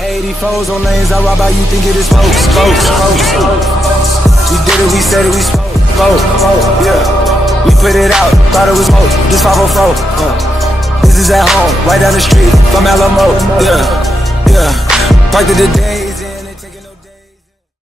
84s on lanes, I rob by you think it is folks, folks, folks. We did it, we said it, we spoke, spoke, spoke, yeah. We put it out, thought it was smoke, this 504, uh. This is at home, right down the street from Alamo, yeah, yeah. Parked the day.